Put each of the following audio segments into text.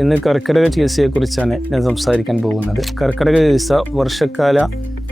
ഇന്ന് കർക്കിടക ചികിത്സയെക്കുറിച്ചാണ് ഞാൻ സംസാരിക്കാൻ പോകുന്നത്. കർക്കിടക ചികിത്സ വർഷക്കാല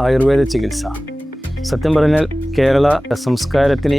ആയുർവേദ ചികിത്സ. സത്യം പറഞ്ഞാൽ കേരള സംസ്കാരത്തിന്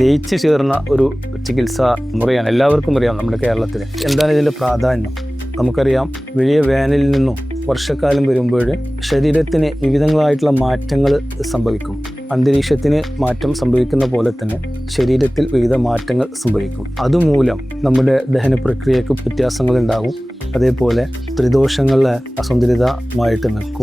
ലയിച്ചു ചേർന്ന ഒരു ചികിത്സാ മുറിയാണ്. എല്ലാവർക്കും അറിയാം നമ്മുടെ കേരളത്തിൽ. എന്താണ് ഇതിന്റെ പ്രാധാന്യം? നമുക്കറിയാം വലിയ വേനലിൽ നിന്നും വർഷക്കാലം വരുമ്പോൾ ശരീരത്തിന് വിവിധങ്ങളായിട്ടുള്ള മാറ്റങ്ങൾ സംഭവിക്കും. അന്തരീക്ഷത്തിന് മാറ്റം സംഭവിക്കുന്ന പോലെ തന്നെ ശരീരത്തിൽ വിവിധ മാറ്റങ്ങൾ സംഭവിക്കും. അതുമൂലം നമ്മുടെ ദഹന പ്രക്രിയക്ക് വ്യത്യാസങ്ങൾ ഉണ്ടാകും. അതേപോലെ ത്രിദോഷങ്ങളെ അസന്തുലിതമായിട്ട് നിൽക്കും.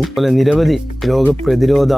അതുപോലെ നിരവധി രോഗപ്രതിരോധ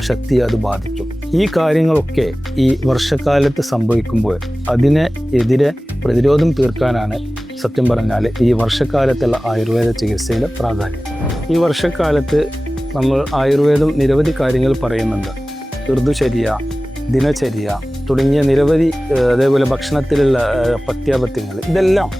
ശക്തി അത് ബാധിക്കും. ഈ കാര്യങ്ങളൊക്കെ ഈ വർഷക്കാലത്ത് സംഭവിക്കുമ്പോൾ അതിനെ എതിരെ പ്രതിരോധം തീർക്കാനാണ് സത്യം പറഞ്ഞാൽ ഈ വർഷക്കാലത്തുള്ള ആയുർവേദ ചികിത്സയിലെ പ്രാധാന്യം. ഈ വർഷക്കാലത്ത് നമ്മൾ ആയുർവേദം നിരവധി കാര്യങ്ങൾ പറയുന്നുണ്ട്. ഋതുചര്യ ദിനചര്യ തുടങ്ങിയ നിരവധി അതേപോലെ ഭക്ഷണത്തിലുള്ള പ്രത്യാപത്യങ്ങൾ ഇതെല്ലാം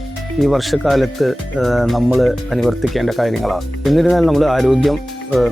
ഈ വർഷക്കാലത്ത് നമ്മൾ അനുവർത്തിക്കേണ്ട കാര്യങ്ങളാണ്. എന്നിരുന്നാൽ നമ്മൾ ആരോഗ്യം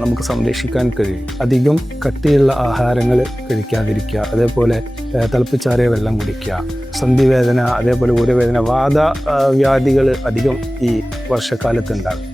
നമുക്ക് സംരക്ഷിക്കാൻ കഴിയും. അധികം കട്ടിയുള്ള ആഹാരങ്ങൾ കഴിക്കാതിരിക്കുക അതേപോലെ തിളപ്പിച്ചാറിയ വെള്ളം കുടിക്കുക സന്ധിവേദന അതേപോലെ ഊരവേദന വാദ വ്യാധികൾ അധികം ഈ വർഷക്കാലത്ത് ഉണ്ടാകും.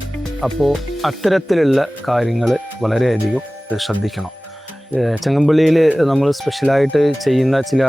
അപ്പോൾ അത്തരത്തിലുള്ള കാര്യങ്ങൾ വളരെയധികം ശ്രദ്ധിക്കണം. ചെങ്ങമ്പള്ളിയിൽ നമ്മൾ സ്പെഷ്യലായിട്ട് ചെയ്യുന്ന ചില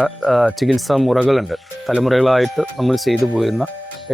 ചികിത്സാ മുറകളുണ്ട്. തലമുറകളായിട്ട് നമ്മൾ ചെയ്തു പോരുന്ന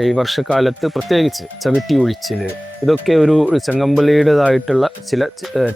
ഈ വർഷക്കാലത്ത് പ്രത്യേകിച്ച് ചവിട്ടി ഒഴിച്ചിൽ ഇതൊക്കെ ഒരു ചെങ്ങമ്പള്ളിയുടേതായിട്ടുള്ള ചില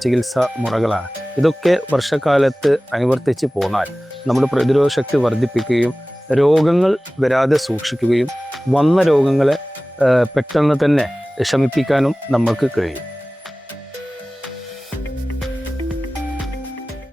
ചികിത്സാ മുറകളാണ്. ഇതൊക്കെ വർഷക്കാലത്ത് അനുവർത്തിച്ച് പോന്നാൽ നമ്മുടെ പ്രതിരോധ ശക്തി വർദ്ധിപ്പിക്കുകയും രോഗങ്ങൾ വരാതെ സൂക്ഷിക്കുകയും വന്ന രോഗങ്ങളെ പെട്ടെന്ന് തന്നെ ശമിപ്പിക്കാനും നമുക്ക് കഴിയും.